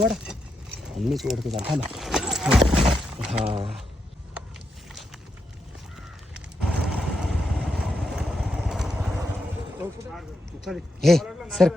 वाडा मीच ओढतो का थांबा हा। हे सर।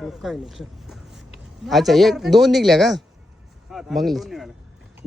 अच्छा एक दोन निघल्या का? बंगले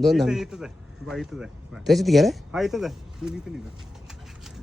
दोन धाम इथंच आहे. बा इथंच आहे. बा. त्याच्यात घ्या रे. हा इथंच आहे. मी इथं निघा.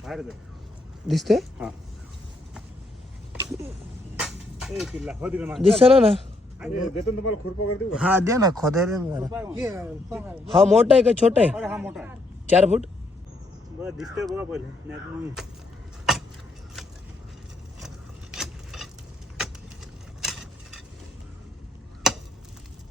बाहेरच आहे दिसतोय? हा. ए पिल्ला हो तिकडे मागे. दिसला ना. आणि देतो ना तुम्हाला खुरपा वगैरे देऊ? हा द्या ना खोदाय खुरपा आहे मग. हा मोठा आहे का छोटा आहे? अरे हा मोठा आहे. चार फूट? बघा दिसतोय बघा पहिले नाही तर मग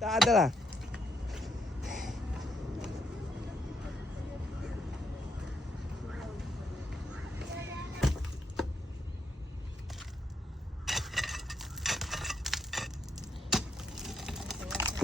दादा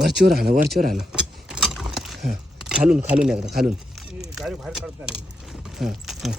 वरचीवर आणा वरचीवर आणा हां खालून खालून एकदा खालून. गाडी बाहेर काढत नाही हां हां.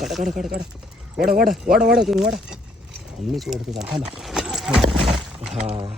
काढा काढा काढा काढा. वाडा वाडा वाडा वाडा तुम्ही वाडा मीच ओढतो का खाला हां.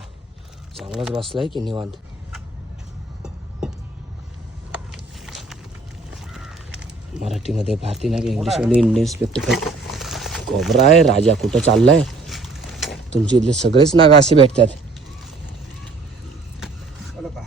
चांगलाच बसलाय की निवांत. मराठीमध्ये भारतीय नाग इंग्लिशमध्ये इंडियन स्पेक्टिकल कोबरा आहे राजा कुठं चाललाय? तुमचे इथले सगळेच नाग असे भेटतात.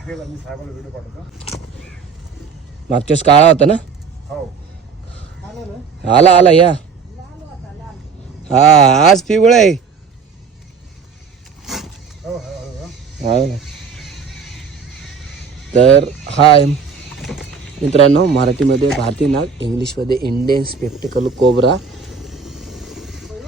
मला बाहेर मी साहेबाला व्हिडिओ पाठवतो. मागच्या काळा होता ना? हो. आला आला या. हा आज पिवळा आहे. हो हो हो, हो. ना. तर हा आहे. मित्रांनो मराठीमध्ये भारतीय नाग इंग्लिशमध्ये इंडियन स्पेक्टिकल कोबरा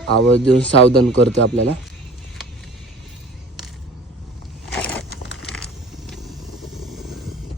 आवाज देऊन सावधान करतो आपल्याला.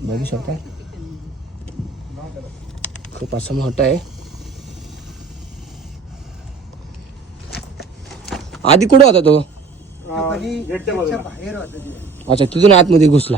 बघू शकता. खूप असं मोठा आहे. आधी कुठं होता तो? अच्छा तिथून आतमध्ये घुसला.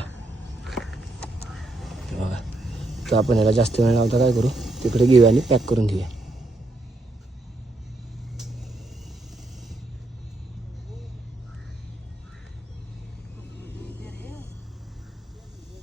तर आपण याला जास्त वेळ लावता काय करू? तिकडे घेऊया आणि पॅक करून घेऊया.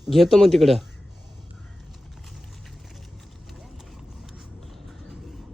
घेतो मग तिकडं.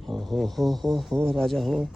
हो हो हो हो हो राजा हो.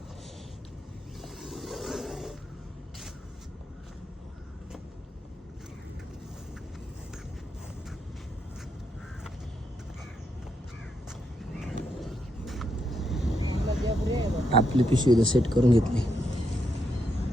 आपली पिशवी इथं सेट करून घेतली.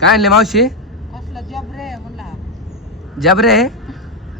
काय आणले मावशी? कसलं जबरे जबरे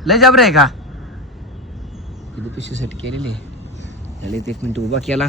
लय जबरे आहे का? इथे पिशवी सेट केलेली इथे एक मिनिट उभा केला.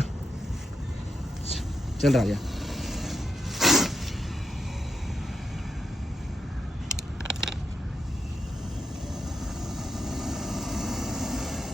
चल राजा.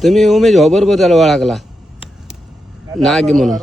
तुम्ही उमेश भाऊ बरोबर त्याला वळागला नाग म्हणून.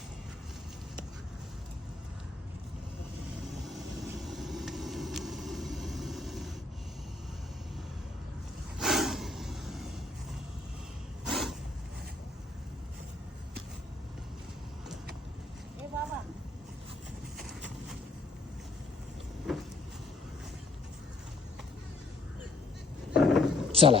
चला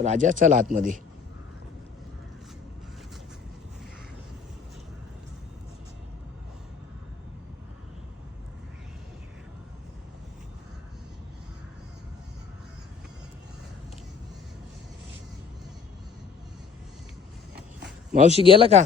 राजा चला आतमध्ये. मावशी गेला का?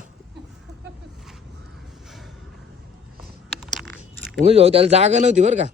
उमेश भाऊ त्याला जागा नव्हती बरं का.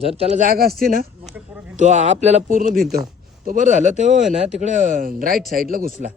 जर त्याला जागा असती ना तो आपल्याला पूर्ण भिंत. तो बरं झालं तो आहे ना तिकडं राईट साईडला घुसला.